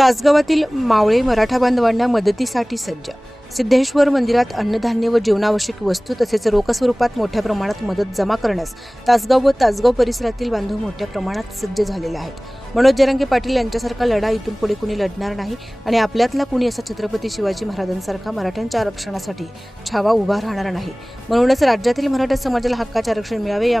तासगावातील मावळे मराठा बांधवांना मदतीसाठी सज्ज. सिद्धेश्वर मंदिरात अन्नधान्य व जीवनावश्यक वस्तू तसेच रोख स्वरूपात मोठ्या प्रमाणात मदत जमा करण्यास तासगाव व तासगाव परिसरातील बांधव मोठ्या प्रमाणात सज्ज झालेले आहेत. मनोज जरांगे पाटील यांच्यासारखा लढा इथून पुढे कुणी लढणार नाही आणि आपल्यातला कुणी असा छत्रपती शिवाजी महाराजांसारखा मराठ्यांच्या आरक्षणासाठी छावा उभा राहणार नाही. म्हणूनच राज्यातील मराठा समाजाला हक्काचे आरक्षण मिळावे या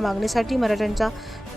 मागणीसाठी मराठ्यांचा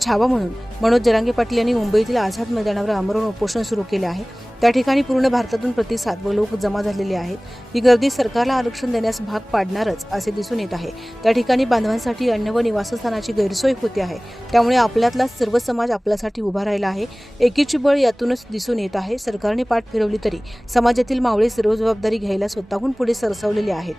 छावा म्हणून मनोज जरांगे पाटील यांनी मुंबईतील आझाद मैदानावर आमरण उपोषण सुरू केले आहे. त्या ठिकाणी पूर्ण भारतातून प्रतिसाद व लोक जमा झालेले आहेत. ही गर्दी सरकारला आरक्षण देण्यास भाग पाडणारच असे दिसून येत आहे. त्या ठिकाणी बांधवांसाठी अन्न व निवासस्थानाची गैरसोय होते आहे. त्यामुळे आपल्यातला सर्व समाज आपल्यासाठी उभा राहिला आहे. एकीची बळ यातूनच दिसून येत आहे. सरकारने पाठ फिरवली तरी समाजातील मावळे सर्व जबाबदारी घ्यायला स्वतःहून पुढे सरसावलेले आहेत.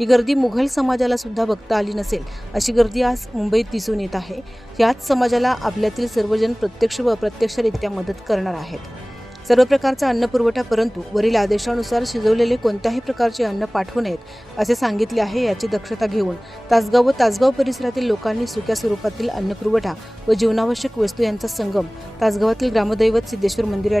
ही गर्दी मुघल समाजाला सुद्धा बघता आली नसेल अशी गर्दी आज मुंबईत दिसून येत आहे. याच समाजाला आपल्यातील सर्वजण प्रत्यक्ष व अप्रत्यक्षरित्या मदत करणार आहेत. सर्व प्रकारचा अन्न पुरवठा परंतु वरील आदेशानुसार शिजवलेले कोणत्याही प्रकारचे अन्न पाठवू नयेत असे सांगितले आहे याची दक्षता घेऊन तासगाव व तासगाव परिसरातील लोकांनी सुक्या स्वरूपातील अन्न पुरवठा व जीवनावश्यक वस्तू यांचा संगम तासगावातील ग्रामदैवत सिद्धेश्वर मंदिर या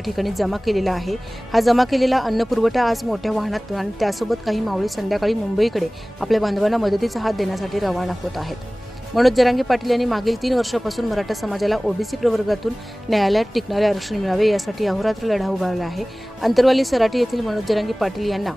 ठिकाणी जमा केलेला आहे. हा जमा केलेला अन्न पुरवठा आज मोठ्या वाहनातून आणि त्यासोबत काही मावळी संध्याकाळी मुंबईकडे आपल्या बांधवांना मदतीचा हात देण्यासाठी रवाना होत आहेत. मनोज जरांगे पाटील यांनी मागील तीन वर्षापासून मराठा समाजाला ओबीसी प्रवर्गातून न्यायालयात टिकणारे आरक्षण मिळावे यासाठी अहोरात्र लढा उभारला आहे. अंतरवाली सराटी येथील मनोज जरांगे पाटील यांना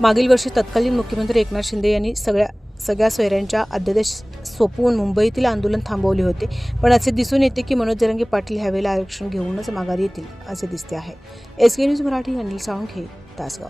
मागील वर्षी तत्कालीन मुख्यमंत्री एकनाथ शिंदे यांनी सगळ्या सगळ्या सोयऱ्यांच्या अध्यादेश सोपवून मुंबईतील आंदोलन थांबवले होते. पण असे दिसून येते की मनोज जरंगे पाटील ह्यावेळेला आरक्षण घेऊनच माघारी येतील असे दिसते आहे. S K news Marathi Anil Salunkhe Tasgaon.